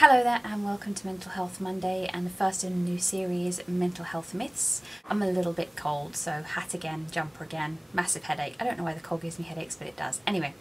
Hello there and welcome to Mental Health Monday and the first in a new series, Mental Health Myths. I'm a little bit cold, so hat again, jumper again, massive headache. I don't know why the cold gives me headaches, but it does. Anyway,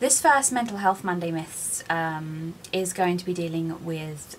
this first Mental Health Monday Myths um, is going to be dealing with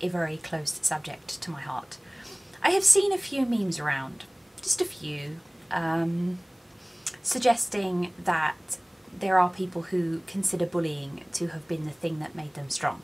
a very close subject to my heart. I have seen a few memes around, just a few, um, suggesting that there are people who consider bullying to have been the thing that made them strong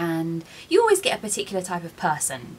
and you always get a particular type of person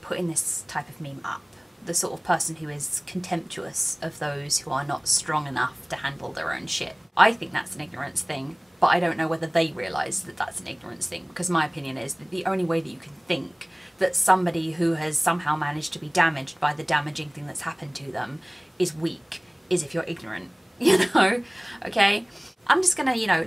putting this type of meme up. The sort of person who is contemptuous of those who are not strong enough to handle their own shit. I think that's an ignorance thing, but I don't know whether they realise that that's an ignorance thing, because my opinion is that the only way that you can think that somebody who has somehow managed to be damaged by the damaging thing that's happened to them is weak is if you're ignorant, you know? Okay? I'm just gonna, you know,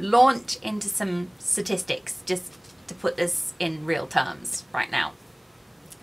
launch into some statistics just to put this in real terms right now.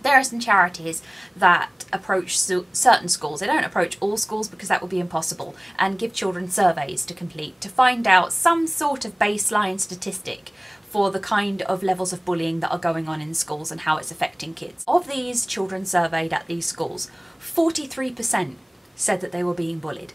There are some charities that approach certain schools. They don't approach all schools because that would be impossible and give children surveys to complete to find out some sort of baseline statistic for the kind of levels of bullying that are going on in schools and how it's affecting kids. Of these children surveyed at these schools, 43% said that they were being bullied.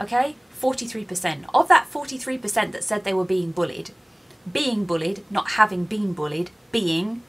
Okay? 43%. Of that 43% that said they were being bullied, being bullied, not having been bullied, being,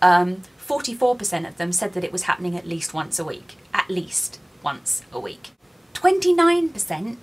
um, 44% of them said that it was happening at least once a week. At least once a week. 29%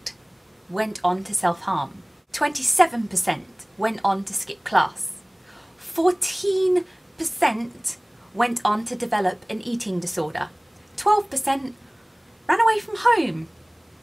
went on to self harm. 27% went on to skip class. 14% went on to develop an eating disorder. 12% ran away from home,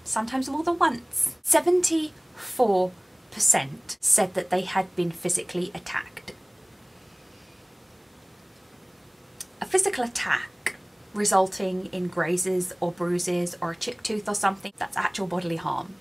sometimes more than once. 74 percent said that they had been physically attacked. A physical attack resulting in grazes or bruises or a chipped tooth or something, that's actual bodily harm.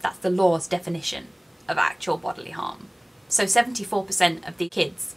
That's the law's definition of actual bodily harm. So 74% of the kids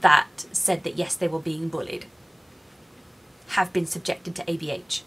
that said that yes, they were being bullied have been subjected to ABH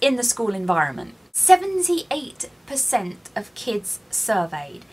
in the school environment. 78% of kids surveyed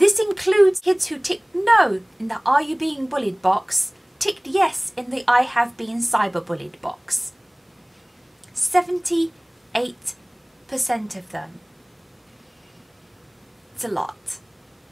this includes kids who ticked no in the are you being bullied box, ticked yes in the I have been cyberbullied box. 78% of them. It's a lot.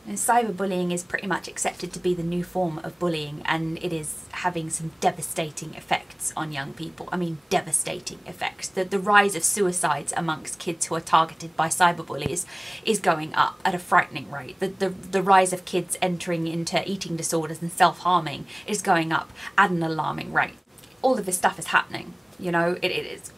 And cyberbullying is pretty much accepted to be the new form of bullying, and it is having some devastating effects on young people. I mean, devastating effects. The, the rise of suicides amongst kids who are targeted by cyberbullies is going up at a frightening rate. The, the, the rise of kids entering into eating disorders and self harming is going up at an alarming rate. All of this stuff is happening. You know, it, it is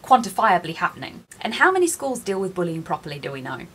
quantifiably happening. And how many schools deal with bullying properly do we know?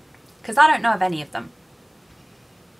Because I don't know of any of them.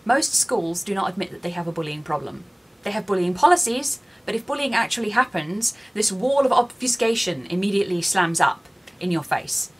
Most schools do not admit that they have a bullying problem. They have bullying policies, but if bullying actually happens, this wall of obfuscation immediately slams up in your face.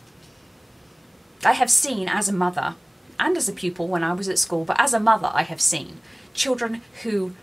I have seen as a mother and as a pupil when I was at school, but as a mother, I have seen children who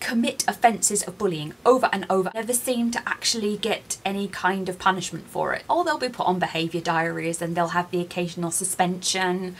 commit offences of bullying over and over, never seem to actually get any kind of punishment for it. Or they'll be put on behaviour diaries and they'll have the occasional suspension,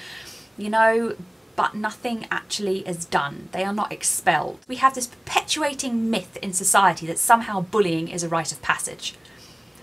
you know, but nothing actually is done. They are not expelled. We have this perpetuating myth in society that somehow bullying is a rite of passage.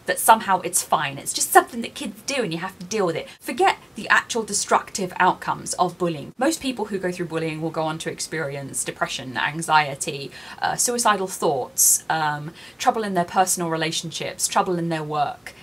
That somehow it's fine. It's just something that kids do and you have to deal with it. Forget the actual destructive outcomes of bullying. Most people who go through bullying will go on to experience depression, anxiety, uh, suicidal thoughts, um, trouble in their personal relationships, trouble in their work.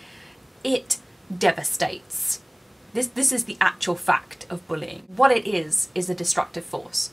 It devastates this, this is the actual fact of bullying. What it is, is a destructive force.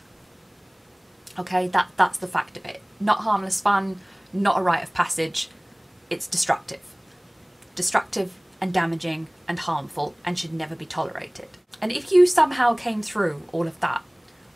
Okay, that, that's the fact of it. Not harmless fun, not a rite of passage, it's destructive. Destructive and damaging and harmful and should never be tolerated. And if you somehow came through all of that,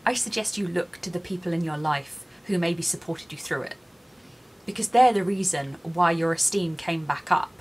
I suggest you look to the people in your life who maybe supported you through it. Because they're the reason why your esteem came back up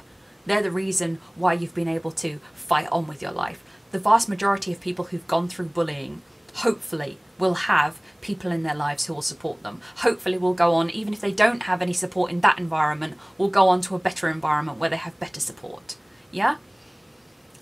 they're the reason why you've been able to fight on with your life. The vast majority of people who've gone through bullying, hopefully, will have people in their lives who will support them. Hopefully, will go on, even if they don't have any support in that environment, will go on to a better environment where they have better support. Yeah?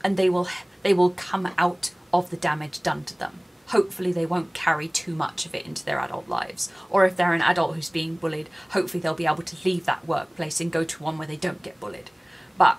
And they will they will come out of the damage done to them. hopefully they won't carry too much of it into their adult lives. Or if they're an adult who's being bullied, hopefully they'll be able to leave that workplace and go to one where they don't get bullied. But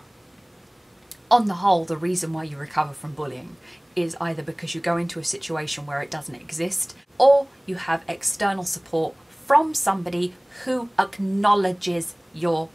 on the whole, the reason why you recover from bullying is either because you go into a situation where it doesn't exist or you have external support from somebody who acknowledges your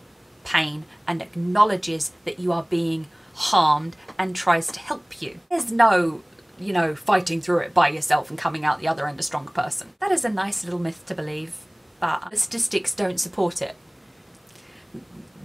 pain and acknowledges that you are being harmed and tries to help you. There's no, you know, fighting through it by yourself and coming out the other end a stronger person. That is a nice little myth to believe, but the statistics don't support it.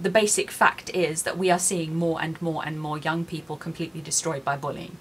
The basic fact is that we are seeing more and more and more young people completely destroyed by bullying.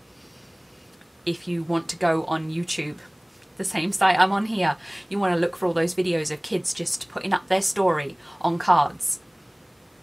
If you want to go on YouTube, the same site I'm on here, you want to look for all those videos of kids just putting up their story on cards.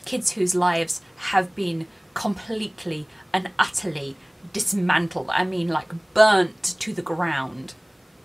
Kids whose lives have been completely and utterly dismantled. I mean, like burnt to the ground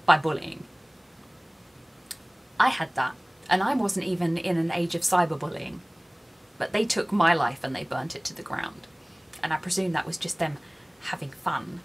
by bullying. I had that, and I wasn't even in an age of cyberbullying. But they took my life and they burnt it to the ground. And I presume that was just them having fun.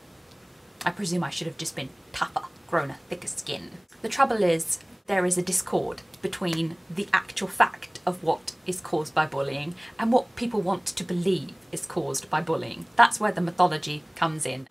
I presume I should have just been tougher, grown a thicker skin. The trouble is, there is a discord between the actual fact of what is caused by bullying and what people want to believe is caused by bullying. That's where the mythology comes in.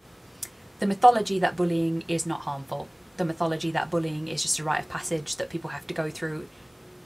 The mythology that bullying is not harmful, the mythology that bullying is just a rite of passage that people have to go through,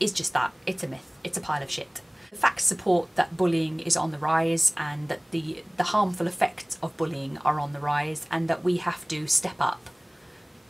is just that. It's a myth, it's a pile of shit. The facts support that bullying is on the rise and that the, the harmful effects of bullying are on the rise and that we have to step up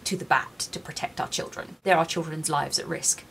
to the bat to protect our children. There are children's lives at risk.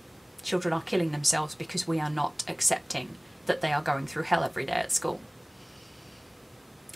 Children are killing themselves because we are not accepting that they are going through hell every day at school.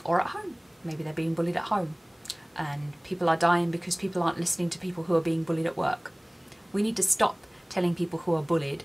Or at home. Maybe they're being bullied at home. And people are dying because people aren't listening to people who are being bullied at work. We need to stop telling people who are bullied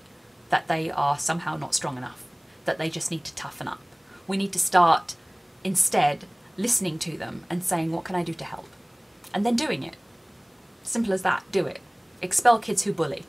that they are somehow not strong enough, that they just need to toughen up. We need to start instead listening to them and saying, What can I do to help? And then doing it. Simple as that. Do it. Expel kids who bully.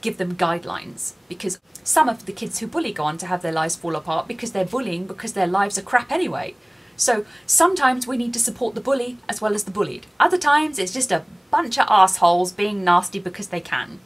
Give them guidelines because some of the kids who bully go on to have their lives fall apart because they're bullying because their lives are crap anyway. So sometimes we need to support the bully as well as the bullied. Other times it's just a bunch of assholes being nasty because they can.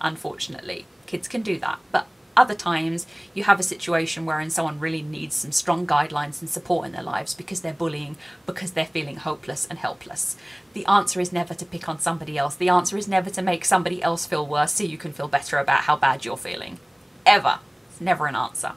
Unfortunately, kids can do that. But other times you have a situation wherein someone really needs some strong guidelines and support in their lives because they're bullying, because they're feeling hopeless and helpless. The answer is never to pick on somebody else. The answer is never to make somebody else feel worse so you can feel better about how bad you're feeling. Ever. It's never an answer.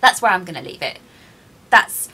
That's where I'm going to leave it. That's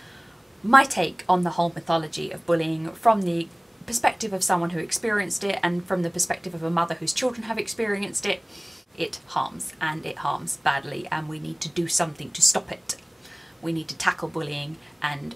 my take on the whole mythology of bullying from the perspective of someone who experienced it and from the perspective of a mother whose children have experienced it it harms and it harms badly and we need to do something to stop it. We need to tackle bullying and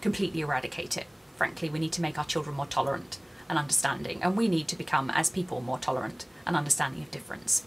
completely eradicate it. Frankly, we need to make our children more tolerant and understanding and we need to become as people more tolerant and understanding of difference.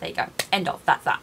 There you go. End of. That's that.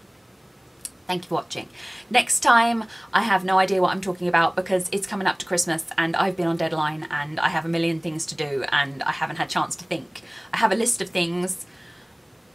Thank you for watching. Next time, I have no idea what I'm talking about because it's coming up to Christmas and I've been on deadline and I have a million things to do and I haven't had a chance to think. I have a list of things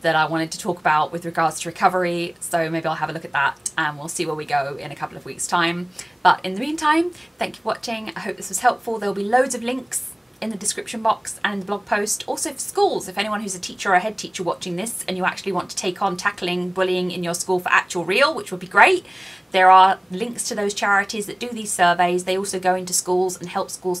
that I wanted to talk about with regards to recovery. So maybe I'll have a look at that and we'll see where we go in a couple of weeks time. But in the meantime, thank you for watching. I hope this was helpful. There'll be loads of links in the description box and in the blog post. Also for schools, if anyone who's a teacher or a head teacher watching this and you actually want to take on tackling bullying in your school for actual real, which would be great, there are links to those charities that do these surveys. They also go into schools and help schools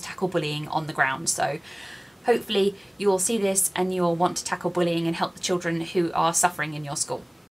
tackle bullying on the ground. So hopefully you will see this and you will want to tackle bullying and help the children who are suffering in your school.